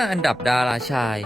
5 อันดับดาราชาย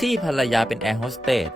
ที่ภรรยาเป็นแอร์โฮสเตส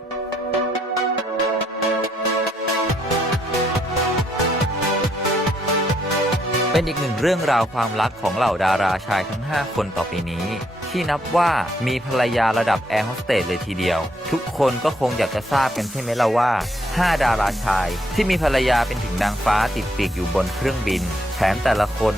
เป็นอีกหนึ่งเรื่องราวความรักของเหล่าดาราชายทั้ง 5 คนต่อไปนี้ ที่นับว่ามีภรรยาระดับแอร์โฮสเตสเลยทีเดียว ทุกคนก็คงอยากจะทราบกันใช่ไหมล่ะว่า 5 ดาราชาย ที่มีภรรยาเป็นถึงนางฟ้าติดปีกอยู่บนเครื่องบิน แถมแต่ละคน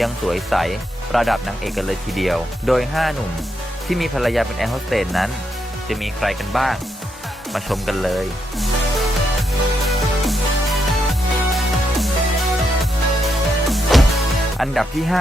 ยังสวยใสระดับนางเอกกันเลยทีเดียว โดย 5 หนุ่ม ที่มีภรรยาเป็นแอร์โฮสเตสนั้น จะมีใครกันบ้าง มาชมกันเลย อันดับที่ 5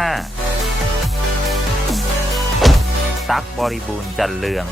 ตั๊กบริบูรณ์จันเลือง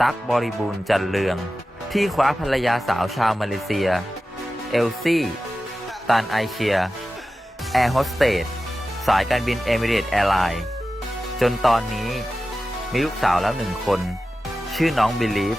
ตั๊กบริบูรณ์จันเลือง ที่คว้าภรรยาสาวชาวมาเลเซีย เอลซี่ ตันไอเชียแอร์โฮสเตสสายการบินเอมิเรตแอร์ไลน์จนตอนนี้มีลูกสาวแล้วหนึ่งคน ชื่อน้องบิลีฟ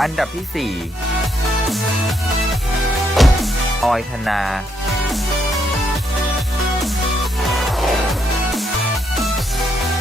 อันดับที่ 4 ออยธนา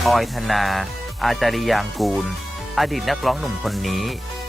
ออยธนา อาจาริยางกูล อดีตนักร้องหนุ่มคนนี้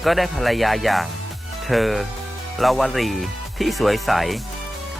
ก็ได้ภรรยาอย่าง เธอลาวรีที่สวยใส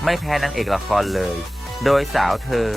ไม่แพ้นางเอกละครเลย โดยสาวเธอ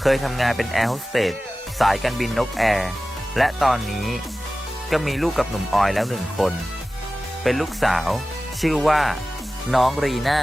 เคยทำงานเป็นแอร์โฮสเตสสายการบินนกแอร์ และตอนนี้ก็มีลูกกับหนุ่มออยแล้วหนึ่งคน เป็นลูกสาว ชื่อว่า น้องรีน่า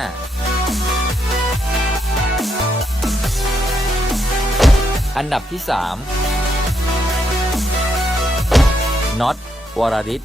อันดับที่ 3 น็อตวรริศ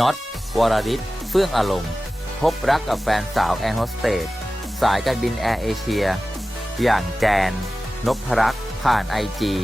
น็อตวรริศเฟื่องอารมณ์ พบรักกับแฟนสาวแอร์โฮสเตสสายการบินแอร์เอเชีย อย่างแจน นพรักผ่านไอจี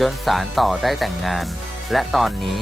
จนสารต่อได้แต่งงาน และตอนนี้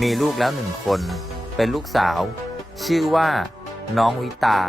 มีลูกแล้วหนึ่งคน เป็นลูกสาว ชื่อว่า น้องวิตา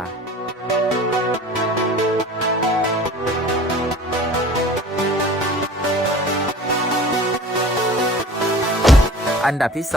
อันดับที่ 2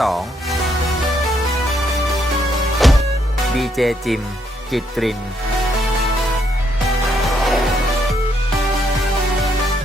ดีเจจิม จิตริน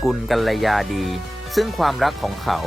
กุลกัลยาดี ซึ่งความรักของเขา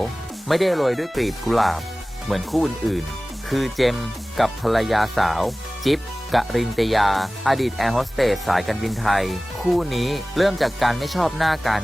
ไม่ได้โรยด้วยกลีบกุหลาบ เหมือนคู่อื่นๆ คือเจมกับภรรยาสาว จิ๊บกะรินตยา อดีตแอร์โฮสเตสสายการบินไทย คู่นี้เริ่มจากการไม่ชอบหน้ากัน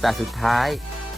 แต่สุดท้าย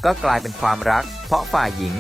ก็กลายเป็นความรัก เพราะฝ่ายหญิง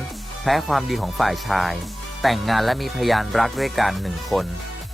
พ้ความดีของฝ่ายชาย แต่งงานและมีพยานรักด้วยกันหนึ่งคน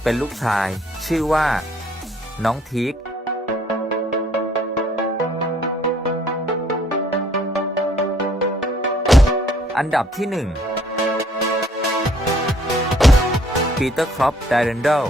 เป็นลูกชาย ชื่อว่า น้องทีกอันดับที่ 1 ปีเตอร์ครอปไดเรนเดล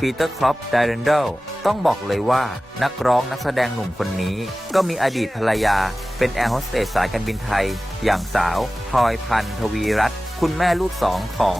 ปีเตอร์ครอปไดเรนเดล ต้องบอกเลยว่านักร้องนักแสดงหนุ่มคนนี้ ก็มีอดีตภรรยา เป็นแอร์โฮสเตสสายการบินไทย อย่างสาวพลอยพันธ์ทวีรัตน์คุณแม่ลูกสองของ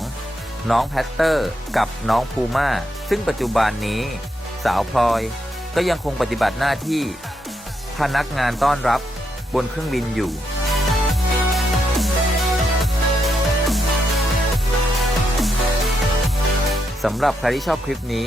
น้องแพตเตอร์ กับน้องภูมาซึ่งปัจจุบันนี้ สาวพลอยก็ยังคงปฏิบัติหน้าที่ พนักงานต้อนรับบนเครื่องบินอยู่สำหรับใครที่ชอบคลิปนี้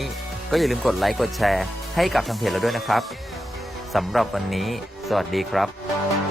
ก็อย่าลืมกดไลค์กดแชร์ให้กับทางเพจเราด้วยนะครับสำหรับวันนี้ สวัสดีครับ